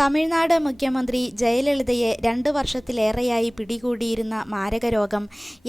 തമിഴ്നാട് മുഖ്യമന്ത്രി ജയലളിതയെ രണ്ട് വർഷത്തിലേറെയായി പിടികൂടിയിരുന്ന മാരകരോഗം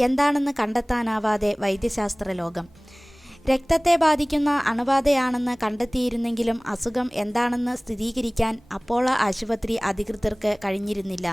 എന്താണെന്ന് കണ്ടെത്താനാവാതെ വൈദ്യശാസ്ത്ര ലോകം. രക്തത്തെ ബാധിക്കുന്ന അണുബാധയാണെന്ന് കണ്ടെത്തിയിരുന്നെങ്കിലും അസുഖം എന്താണെന്ന് സ്ഥിരീകരിക്കാൻ അപ്പോളോ ആശുപത്രി അധികൃതർക്ക് കഴിഞ്ഞിരുന്നില്ല.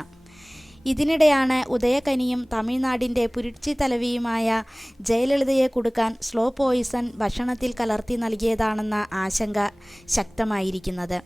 ഇതിനിടെയാണ് ഉദയകനിയും തമിഴ്നാടിന്റെ പുരുച്ചി തലവിയുമായ ജയലളിതയെ കൊടുക്കാൻ സ്ലോ പോയിസൺ ഭക്ഷണത്തിൽ കലർത്തി നൽകിയതാണെന്ന ആശങ്ക ശക്തമായിരിക്കുന്നത്.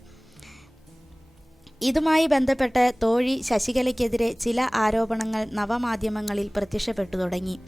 ഇതുമായി ബന്ധപ്പെട്ട് തോഴി ശശികലയ്ക്കെതിരെ ചില ആരോപണങ്ങൾ നവമാധ്യമങ്ങളിൽ പ്രത്യക്ഷപ്പെട്ടു തുടങ്ങി.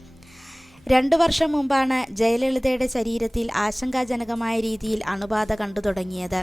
രണ്ടു വർഷം മുമ്പാണ് ജയലളിതയുടെ ശരീരത്തിൽ ആശങ്കാജനകമായ രീതിയിൽ അണുബാധ കണ്ടു തുടങ്ങിയത്.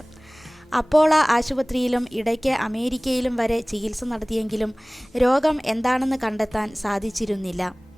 അപ്പോള ആശുപത്രിയിലും ഇടയ്ക്ക് അമേരിക്കയിലും വരെ ചികിത്സ നടത്തിയെങ്കിലും രോഗം എന്താണെന്ന് കണ്ടെത്താൻ സാധിച്ചിരുന്നില്ല.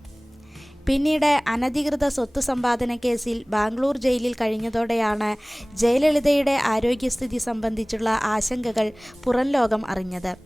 പിന്നീട് അനധികൃത സ്വത്ത് സമ്പാദന കേസിൽ ബാംഗ്ലൂർ ജയിലിൽ കഴിഞ്ഞതോടെയാണ് ജയലളിതയുടെ ആരോഗ്യസ്ഥിതി സംബന്ധിച്ചുള്ള ആശങ്കകൾ പുറം ലോകം അറിഞ്ഞത്.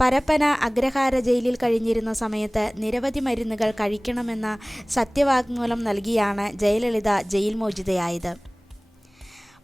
പരപ്പന അഗ്രഹാര ജയിലിൽ കഴിഞ്ഞിരുന്ന സമയത്ത് നിരവധി മരുന്നുകൾ കഴിക്കണമെന്ന സത്യവാഗ്മൂലം നൽകിയാണ് ജയലളിത ജയിൽ മോചിതയായത്.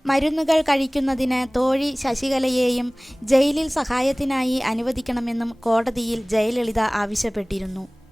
മരുന്നുകൾ കഴിക്കുന്നതിന് തോഴി ശശികലയെയും ജയിലിൽ സഹായത്തിനായി അനുവദിക്കണമെന്നും കോടതിയിൽ ജയലളിത ആവശ്യപ്പെട്ടിരുന്നു.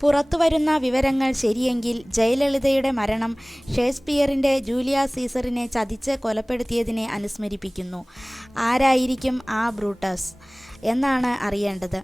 പുറത്തുവരുന്ന വിവരങ്ങൾ ശരിയെങ്കിൽ ജയലളിതയുടെ മരണം ഷേക്സ്പിയറിന്റെ ജൂലിയ സീസറിനെ ചതിച്ച് കൊലപ്പെടുത്തിയതിനെ അനുസ്മരിപ്പിക്കുന്നു. ആരായിരിക്കും ആ ബ്രൂട്ടസ്? എന്നാണ് അറിയേണ്ടത്.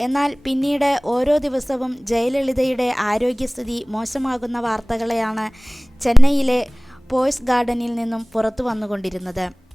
എന്നാൽ പിന്നീട് ഓരോ ദിവസവും ജയലളിതയുടെ ആരോഗ്യസ്ഥിതി മോശമാകുന്ന വാർത്തകളെയാണ് ചെന്നൈയിലെ പോയ്സ് ഗാർഡനിൽ നിന്നും പുറത്തു വന്നുകൊണ്ടിരുന്നത്.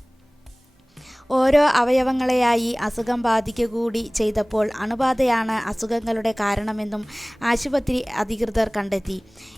ഓരോ അവയവങ്ങളെയായി അസുഖം ബാധിക്കുകൂടി ചെയ്തപ്പോൾ അണുബാധയാണ് അസുഖങ്ങളുടെ കാരണമെന്നും ആശുപത്രി അധികൃതർ കണ്ടെത്തി.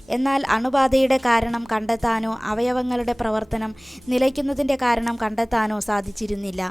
എന്നാൽ അണുബാധയുടെ കാരണം കണ്ടെത്താനോ അവയവങ്ങളുടെ പ്രവർത്തനം നിലയ്ക്കുന്നതിന്റെ കാരണം കണ്ടെത്താനോ സാധിച്ചിരുന്നില്ല.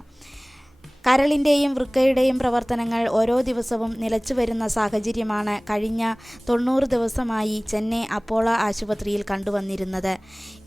കരളിന്റെയും വൃക്കയുടെയും പ്രവർത്തനങ്ങൾ ഓരോ ദിവസവും നിലച്ചു വരുന്ന സാഹചര്യമാണ് കഴിഞ്ഞ തൊണ്ണൂറ് ദിവസമായി ചെന്നൈ അപ്പോള ആശുപത്രിയിൽ കണ്ടുവന്നിരുന്നത്.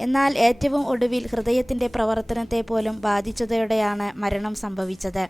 എന്നാൽ ഏറ്റവും ഒടുവിൽ ഹൃദയത്തിന്റെ പ്രവർത്തനത്തെ പോലും ബാധിച്ചതോടെയാണ് മരണം സംഭവിച്ചത്.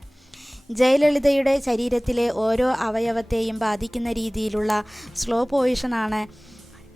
ജയലളിതയുടെ ശരീരത്തിലെ ഓരോ അവയവത്തെയും ബാധിക്കുന്ന രീതിയിലുള്ള സ്ലോ പോയിഷനാണ്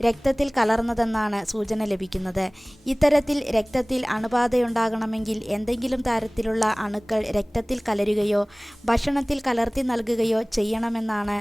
രക്തത്തിൽ കലർന്നതെന്നാണ് സൂചന ലഭിക്കുന്നത്. ഇത്തരത്തിൽ രക്തത്തിൽ അണുബാധയുണ്ടാകണമെങ്കിൽ എന്തെങ്കിലും തരത്തിലുള്ള അണുക്കൾ രക്തത്തിൽ കലരുകയോ ഭക്ഷണത്തിൽ കലർത്തി നൽകുകയോ ചെയ്യണമെന്നാണ്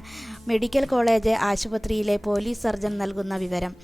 മെഡിക്കൽ കോളേജ് ആശുപത്രിയിലെ പോലീസ് സർജൻ നൽകുന്ന വിവരം.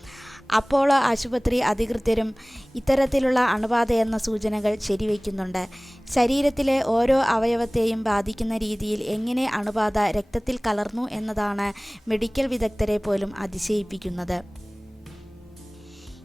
അപ്പോളോ ആശുപത്രി അധികൃതരും ഇത്തരത്തിലുള്ള അണുബാധ എന്ന സൂചനകൾ ശരിവയ്ക്കുന്നുണ്ട്. ശരീരത്തിലെ ഓരോ അവയവത്തെയും ബാധിക്കുന്ന രീതിയിൽ എങ്ങനെ അണുബാധ രക്തത്തിൽ കലർന്നു എന്നതാണ് മെഡിക്കൽ വിദഗ്ധരെ പോലും അതിശയിപ്പിക്കുന്നത്.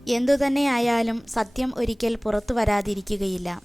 എന്തുതന്നെയായാലും സത്യം ഒരിക്കൽ പുറത്തു വരാതിരിക്കുകയില്ല.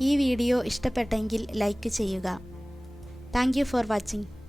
ഈ വീഡിയോ ഇഷ്ടപ്പെട്ടെങ്കിൽ ലൈക്ക് ചെയ്യുക. Thank for watching.